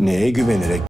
Neye güvenerek?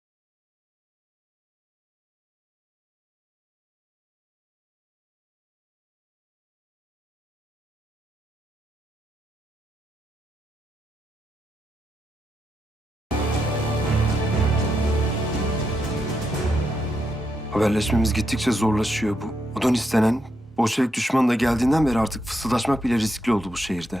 Haberleşmemiz gittikçe zorlaşıyor bu. Adonis denen Bolşevik düşmanı da geldiğinden beri artık fısıldaşmak bile riskli oldu bu şehirde.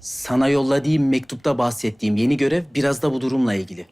Sana yolladığım mektupta bahsettiğim yeni görev biraz da bu durumla ilgili.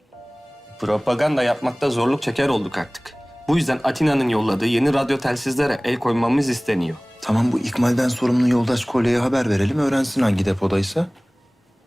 Propaganda yapmakta zorluk çeker olduk artık. Bu yüzden Atina'nın yolladığı yeni radyo telsizlere el koymamız isteniyor. Tamam bu ikmalden sorumlu yoldaş kolyeye haber verelim öğrensin hangi depodaysa.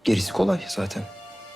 Gerisi kolay zaten.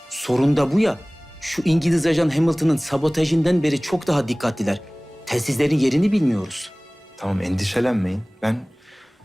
Sorun da bu ya. Şu İngiliz ajan Hamilton'ın sabotajından beri çok daha dikkatliler. Telsizlerin yerini bilmiyoruz. Tamam endişelenmeyin. Ben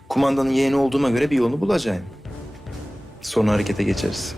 kumandanın yeğeni olduğuma göre bir yolunu bulacağım. Sonra harekete geçeriz.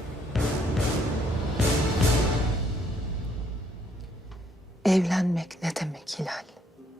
Evlenmek ne demek Hilal?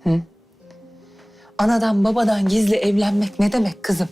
Hı? Anadan babadan gizli evlenmek ne demek kızım?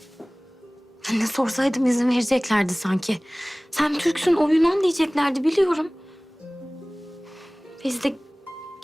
Anne sorsaydım izin vereceklerdi sanki. Sen Türksün o Yunan diyeceklerdi biliyorum. Biz de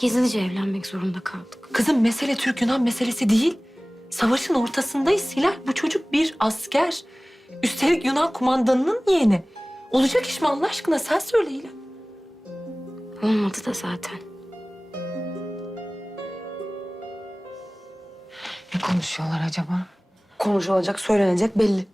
gizlice evlenmek zorunda kaldık. Kızım mesele Türk Yunan meselesi değil. Savaşın ortasındayız Hilal. Bu çocuk bir asker. Üstelik Yunan kumandanının yeğeni. Olacak iş mi Allah aşkına sen söyle Hilal. Olmadı da zaten. Ne konuşuyorlar acaba? Konuşulacak, söylenecek belli.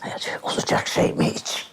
Hayır, olacak şey mi hiç?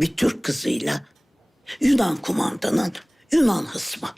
Bir Türk kızıyla Yunan kumandanın Yunan hısmı.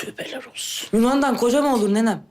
Tübeler olsun. Yunan'dan koca mı olur nenem?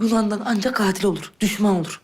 Yunan'dan ancak katil olur, düşman olur.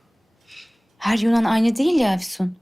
Her Yunan aynı değil ya Efsun.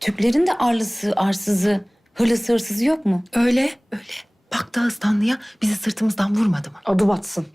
Türklerin de arlısı, arsızı, hırlısı, hırsızı yok mu? Öyle, öyle. Bak Dağıstanlı'ya bizi sırtımızdan vurmadı mı? Adı batsın.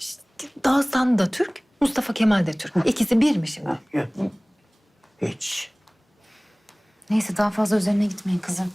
Dağıstan da Türk, Mustafa Kemal de Türk. İkisi bir mi şimdi? Hiç. Neyse daha fazla üzerine gitmeyin kızım.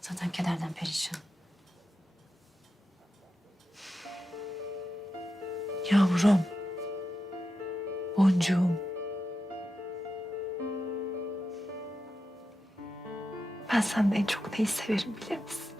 Zaten kederden perişan. Yavrum. Boncuğum. Ben senden en çok neyi severim biliyor musun?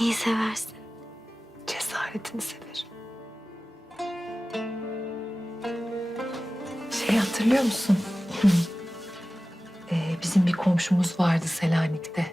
Neyi seversin? Cesaretini severim. Şey hatırlıyor musun? Ee, bizim bir komşumuz vardı Selanik'te.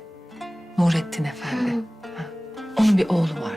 Nurettin Efendi. Ha. Onun bir oğlu vardı.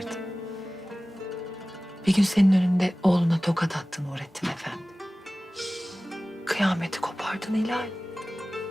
Bir gün senin önünde oğluna tokat attı Nurettin Efendi. Kıyameti kopardın Hilal.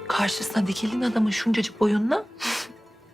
Karşısına dikildin adamın şuncacık boyunla.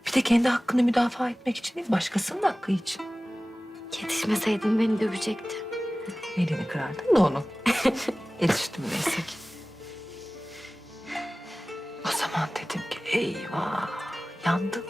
Bir de kendi hakkını müdafaa etmek için değil, başkasının hakkı için. Yetişmeseydin beni dövecekti. Elini kırardın da onun. Yetiştim neyse ki. O zaman dedim ki eyvah yandık.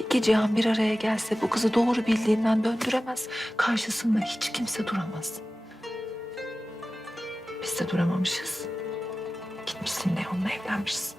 İki cihan bir araya gelse bu kızı doğru bildiğinden döndüremez. Karşısında hiç kimse duramaz. Biz de duramamışız. gitmişsin Leon'la evlenmişsin.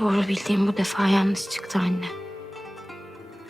Doğru bildiğim bu defa yanlış çıktı anne.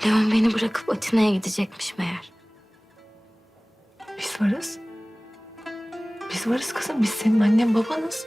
Leon beni bırakıp Atina'ya gidecekmiş meğer. Biz varız. Biz varız kızım. Biz senin annen babanız.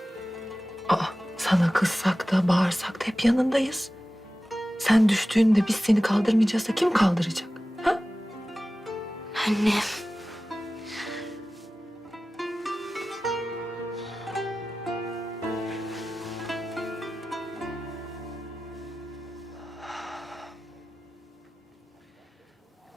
Aa, sana kızsak da bağırsak da hep yanındayız. Sen düştüğünde biz seni kaldırmayacağız da kim kaldıracak? Ha? Anne.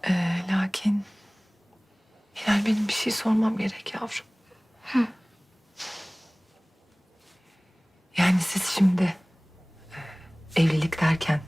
Ee, lakin Hilal benim bir şey sormam gerek yavrum. Yani siz şimdi e, evlilik derken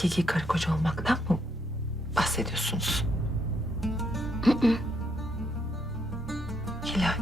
hakiki karı koca olmaktan mı bahsediyorsunuz? Hilal,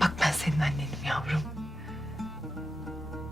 bak ben senin annenim yavrum.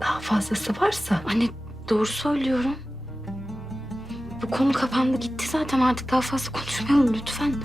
Daha fazlası varsa Anne doğru söylüyorum. Bu konu kapandı gitti zaten artık daha fazla konuşmayalım lütfen.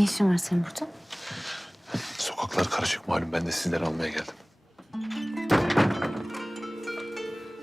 Ne işin var senin burada? Sokaklar karışık malum. Ben de sizleri almaya geldim.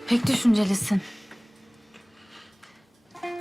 Pek düşüncelisin.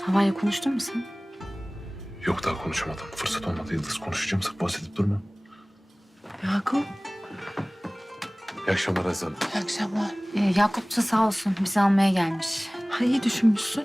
Havayla konuştun mu sen? Yok daha konuşamadım. Fırsat olmadı Yıldız. Konuşacağım sık bahsedip durma. Yakup. İyi akşamlar Aziz Hanım. İyi akşamlar. Ee, Yakup da sağ olsun bizi almaya gelmiş. Ha iyi düşünmüşsün.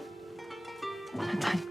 Hadi hadi.